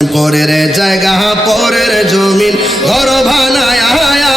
পরের জায়গা, পরের জমিন, ঘর ভানায়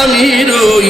আমি রই।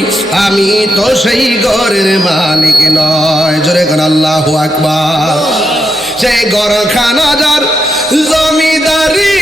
আমি তো সেই ঘরের মালিক নয়। জোরে কোন আল্লাহ আকবার। সেই ঘর খানা যার জমিদারি।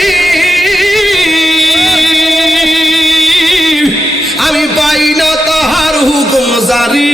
আমি পাই না তাহার হুকুম জারি।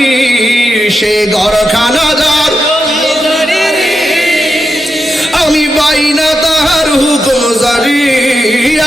সে ঘর খানা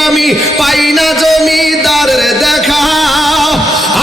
আমি পাই না জমিদারের দেখা।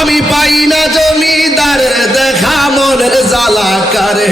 আমি পাই না জমিদারের দেখা, মনের জ্বালা কারে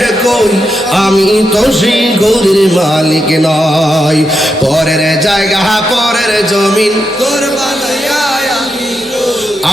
আমি তো সেই গরির মালিক নয় পরের জায়গা, পরের জমিন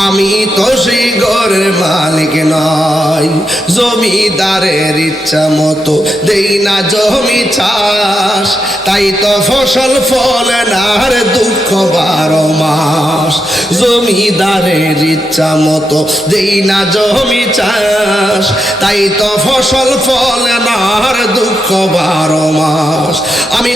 আমি তো সেই ঘরের মালিক নয় জমিদারের ইচ্ছা মতো দেই না জমি চাষ। তাই তো ফসল ফলে না আর দুঃখ বারো মাস। জমিদারের ইচ্ছা মতো দেই না জমি চাষ। তাই তো ফসল ফলে না আর দুঃখ বারো মাস। আমি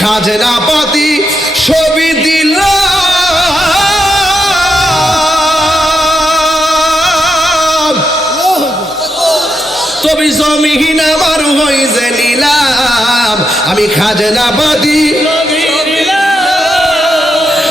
খাজনা পাতি ছবি জমিহীন আমার হয়েছে নিলাম। আমি খাজনা বাদি।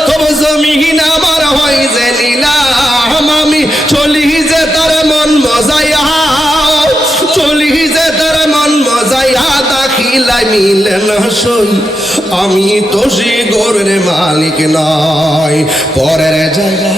তবে জমিহীন আমার হয়েছে নিলাম। আমি চলি যে তার মন মজাইয়া। চলি যে তার মন মজাইয়া, দাখিলাই মিলে না সই। আমি তো সে গোরের মালিক নয়, পরের জায়গা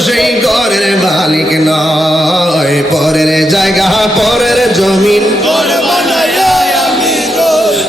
সেই ঘরের মালিক নয়। পরের জায়গা, পরের জমিন।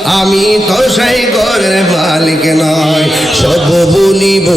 আমি তো সেই ঘরের মালিক নয়। সব বলিব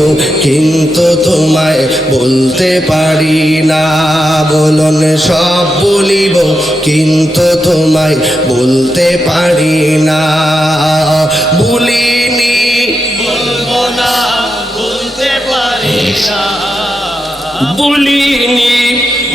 কিন্তু তোমায় বলতে পারি না। বলন, সব বলিব কিন্তু তোমায় বলতে পারি না। বলিনি বলিনি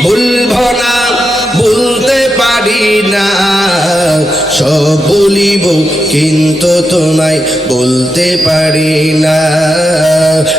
ভুলব না, বলতে পারি না। সব বলিব, কিন্তু তোমায় বলতে পারি না।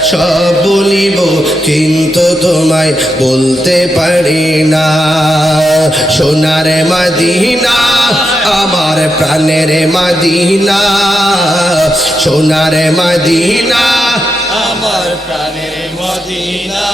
সব বলিব, কিন্তু তোমায় বলতে পারি না। সোনার মাদিনা, আমার প্রাণের মাদিনা। সোনার মাদিনা, আমার প্রাণের মদিনা।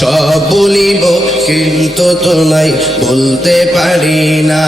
সব বলিব, কিন্তু তোমায় বলতে পারি না।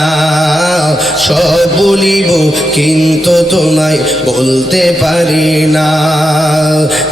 সব বলিব, কিন্তু তোমায় বলতে পারি না।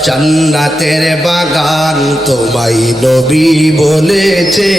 জান্নাতের বাগান তোমায় নবী বলেছে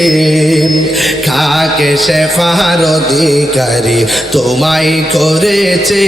খাকে সে ফার অধিকারী তোমায় করেছে।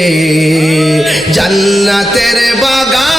জান্নাতের বাগান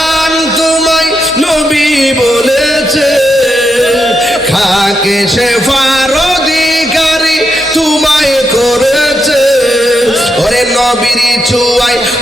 সে ফারদিকারী তোমায় করেছে। ওরে নবীর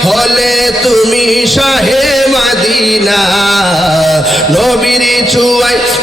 হলে তুমি শাহে মাদিনা। নবীর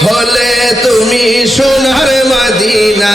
হলে তুমি সোনার মাদিনা।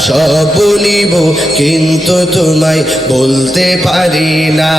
সব বলিব কিন্তু তোমায় বলতে পারি না।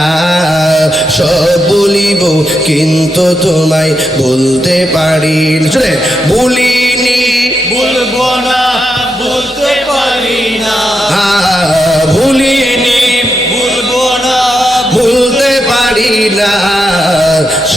সব বলিব কিন্তু তোমায় বলতে পারি না। শুনে না পারি না। ভুলিনি। ভুলব না। ভুলতে পারি না।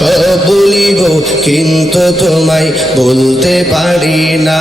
সব বলিব, কিন্তু তোমায় বলতে পারি না।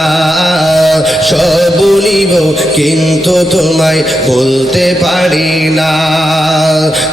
সব বলিব, কিন্তু তোমায় বলতে পারি না।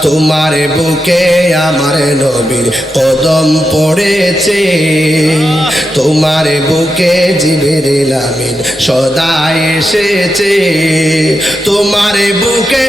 তোমার বুকে আমার নবীর কদম পড়েছে। তোমার বুকে জিবের লামিন সদা এসেছে। তোমার বুকে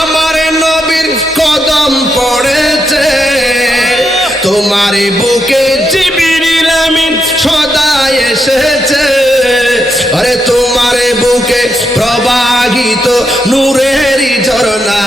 আমার তোমার বুকে আমিন সদা এসেছে। আরে তোমার বুকে প্রবাহিত ঝরনা।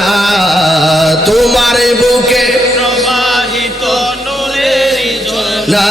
তোমার বুকে প্রবাহিত নূরের ঝর্ণা না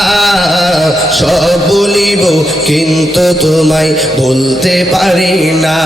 সব বলিব কিন্তু তোমায় বলতে পারি না।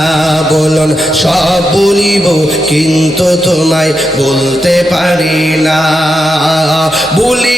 বলুন সব বলিব কিন্তু তোমায় বলতে পারি না। বলিনি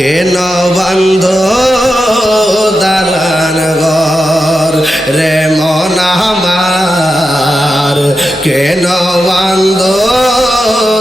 কেন বান্ধ দালান ঘর রে মনামার কেন বান্ধ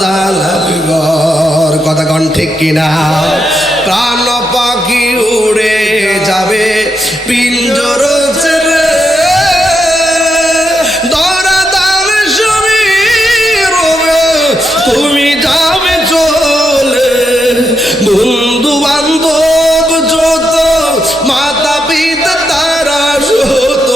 দালান ঘর? কথা কন ঠিক কিনা?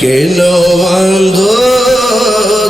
কেন বন্ধ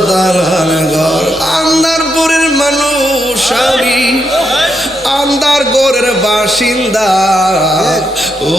দালান ঘর? আন্দারপুরের মানুষ আমি আন্দার বাসিন্দা। ও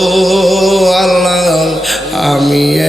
আল্লাহ, আমি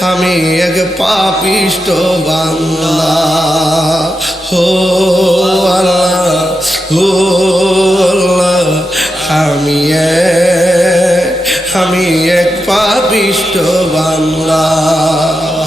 আমি এক পাপিষ্ট বান্দা। হো আল্লাহ। পাপিষ্ট বাংলা।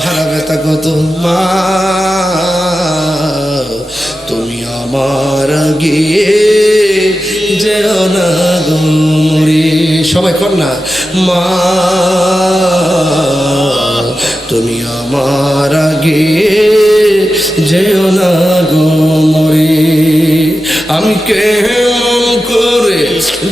হারাবে তা কত তুমি আমার গিয়ে যেও না গৌরী সবাই কর না, মা। তুমি আমার আগে যেও না গোমরে আমি কেমন করে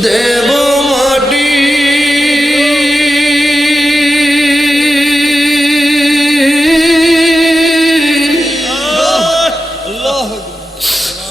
দেব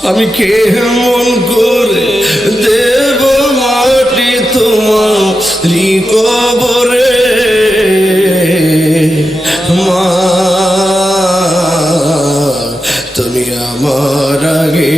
আমি কেমন করে দেব মাটি তোমারি কবরে মা, তুমি আমার আগে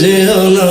যেও না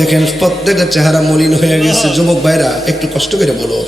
দেখেন প্রত্যেকটা চেহারা মলিন হয়ে গেছে। যুবক ভাইরা, একটু কষ্ট করে বলো।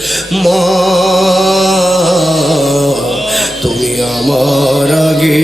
মা, তুমি আমার আগে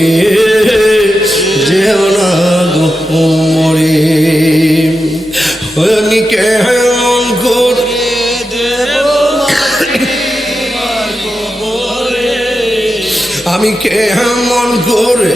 কেমন করে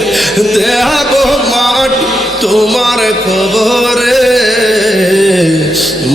দেব মাঠ তোমার খবরে।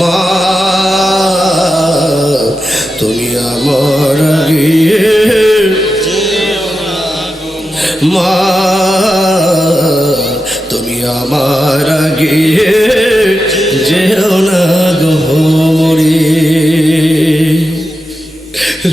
মা, তুমি আমার মা, তুমি আমার গিয়ে যেও না গো মরে।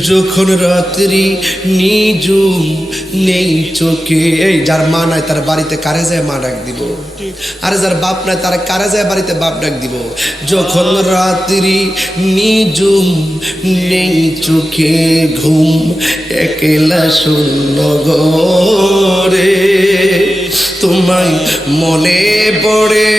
যখন রাত্রি নিজুম নেই চোখে। এই, যার মা নাই তার বাড়িতে কারে যায় মা ডাক দিব? আরে যার বাপ নাই তার কারে যায় বাড়িতে বাপ ডাক দিব? যখন রাত্রি নিজুম নেই চোখে ঘুম, একলা শূন্য ঘরে। তোমায় মনে পড়ে,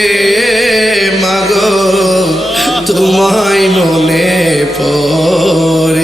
মাগো, তোমায় মনে পড়ে।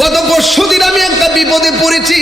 গত পরশু দিন আমি একটা বিপদে পড়েছি।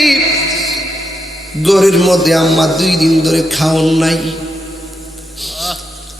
গরের মধ্যে আম্মা দুই দিন ধরে খাওন নাই।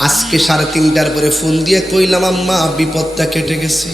আজকে সাড়ে তিনটার পরে ফোন দিয়ে কইলাম, আম্মা, বিপদটা কেটে গেছে।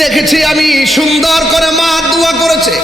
দেখেছি আমি সুন্দর করে মা দোয়া করেছে।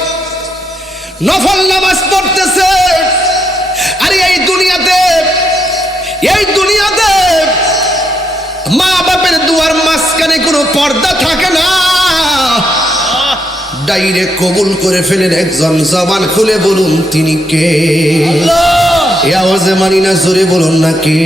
নফল নামাজ পড়তেছে। আরে এই দুনিয়াতে এই দুনিয়াতে মা বাপের দুয়ার মাঝখানে কোনো পর্দা থাকে না। ডাইরেক্ট কবুল করে ফেলেন একজন জবান খুলে বলুন, তিনি কে? আওয়াজে মানি না, জোরে বলুন না কে?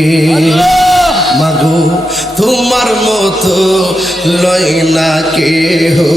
মাগো, তোমার মতো লয় না কে হো?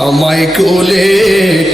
আমায় কোলে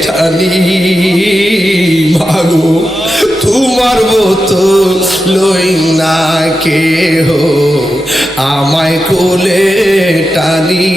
টানি মাগো। তোমার মতো লই না কেহ। আমায় কোলে টানি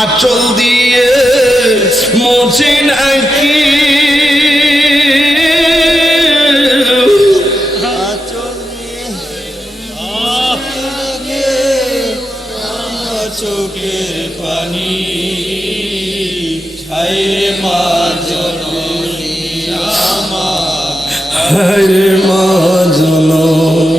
আচল দিয়ে মোছে নাকি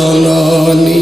জননী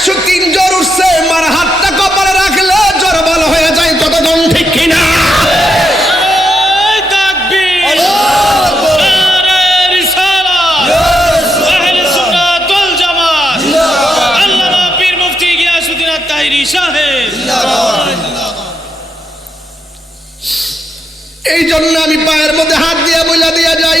এই জন্য আমি পায়ের মধ্যে হাত দিয়ে বইলা দিয়া যাই।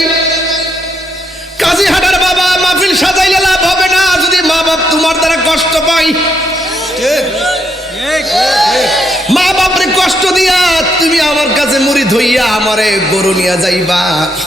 কাজী হাটার বাবা মাহফিল সাজাইলে লাভ হবে না, যদি মা বাপ তোমার দ্বারা কষ্ট পাই মা বাপরে কষ্ট দিয়া তুমি আমার কাছে মুড়ি ধইয়া আমারে গরু নিয়া যাইবা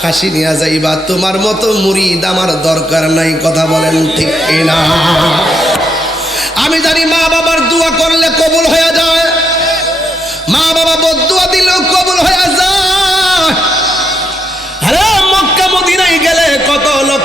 হাসি নিয়া যাইবা, তোমার মতো মুড়িদ আমার দরকার নাই, কথা বলেন ঠিক না আমি জানি মা বাবার দোয়া করলে কবুল হয়ে যায়। মা বাবা বদুয়া দিলেও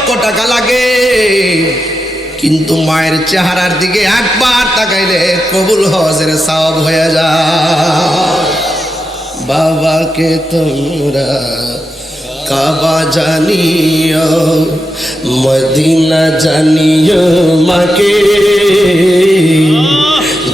লক্ষ টাকা লাগে। কিন্তু মায়ের চেহারার দিকে একবার তাকাইলে কবুল হজের সব হয়ে যায়। বাবাকে তোমরা কাবা জানিও, মদিনা জানিও মাকে।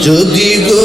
যদি গো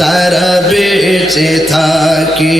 তারা বেঁচে থাকে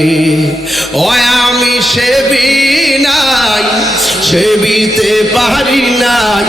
ও আমি সেবি নাই সেবিতে পারি নাই।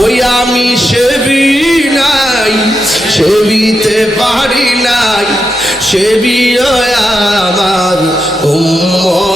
ওই আমি সেবি নাই সেবিতে পারি নাই। সেবি আমার উম্মত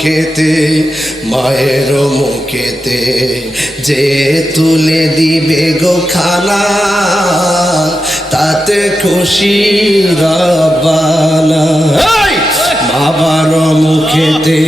মুখেতে মায়ের মুখেতে যে তুলে দিবে গো খানা তাতে খুশি রবানা! বাবার মুখেতে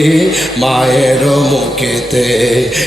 মায়ের মুখেতে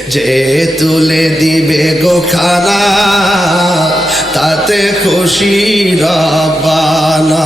যে তুলে দিবে গো খানা তাতে খুশি রবানা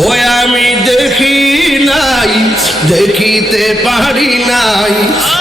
ওই আমি দেখি নাই দেখিতে পারি নাই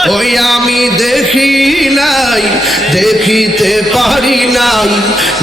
ওই আমি দেখি নাই দেখিতে পারি নাই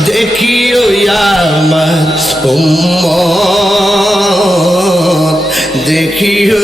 দেখি ওই আমার উম্মত দেখিও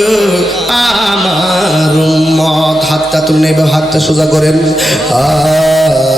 আমার উম্মত। হাতটা তুলে এবার হাতটা সোজা করেন। আহ,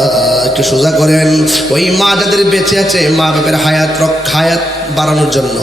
একটু সোজা করেন। ওই মা যাদের বেঁচে আছে, মা বাপের হায়াত হায়াত বাড়ানোর জন্য।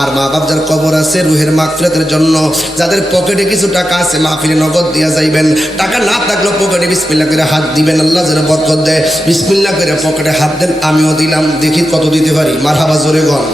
আর মা বাপ যার কবর আছে, রুহের মাগফিরাতের জন্য। যাদের পকেটে কিছু টাকা আছে, মাহফিলে নগদ দিয়া যাইবেন। টাকা না থাকলেও পকেটে বিসমিল্লা করে হাত দিবেন। আল্লাহ যেন বরকত দেয়। বিসমিল্লা করে পকেটে হাত দেন, আমিও দিলাম। দেখি কত দিতে পারি। মার হাবা জোরে গন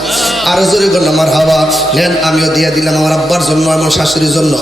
আরও জোরে গন আমার হাবা নেন, আমিও দিয়া দিলাম আমার আব্বার জন্য আমার শাশুড়ির জন্য।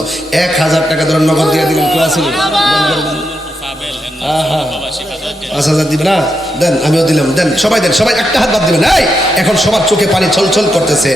এক হাজার টাকা ধরে নগদ দিয়ে দিলাম আসেনি পাঁচ হাজার দিবে না? দেন, আমিও দিলাম। দেন, সবাই দেন, সবাই একটা হাত এখন সবার চোখে পানি ছল ছল করতেছে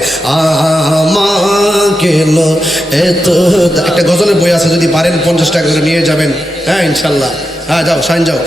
একটা গজলের বই আছে, যদি পারেন পঞ্চাশ টাকা করে নিয়ে যাবেন। হ্যাঁ ইনশাল্লাহ। হ্যাঁ যাও, সাইন যাও।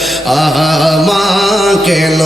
আমা কেন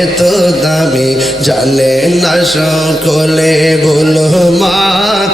এত দামি জানে না সকলে বলো, মা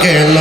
কেন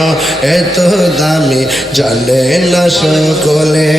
এত দামি জানে না সকলে?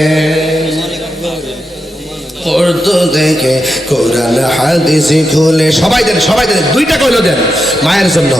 পড়তো দেখে কোরআন হাদিস খুলে সবাই দেন সবাই দেন, দুইটা কইলো দেন। মায়ের জন্য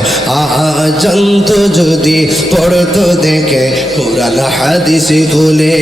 আজন্ত যদি পড়তো দেখে কোরআন হাদিস খুলে,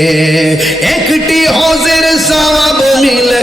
একটি হজের সওয়াব মিলে,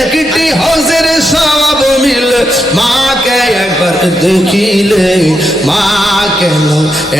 একটি দেখিলে মা কেন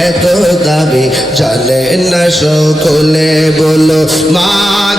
এত দাবি? জানে না সকলে বলো, মা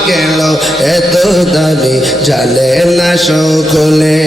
কেন এত দাবি? জানে না সকলে।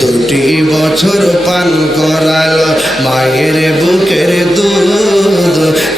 দুটি বছর পান করালো মায়ের বুকের দুধ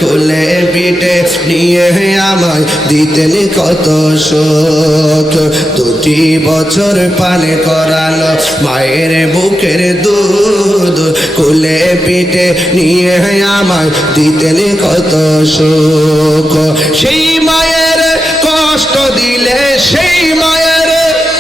কোলে পিঠে নিয়ে আমায় দিতেন কত শোক। দুটি বছর পান করালো মায়ের বুকের দুধ। কোলে পিঠে নিয়ে আমায় দিতেন কত শোক। সেই মায়ের কষ্ট দিলে, সেই মায়ের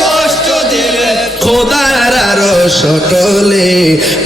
কষ্ট দিলে খোদার আরও সটলে।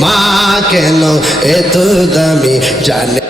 মা কেন এত দামি জানে?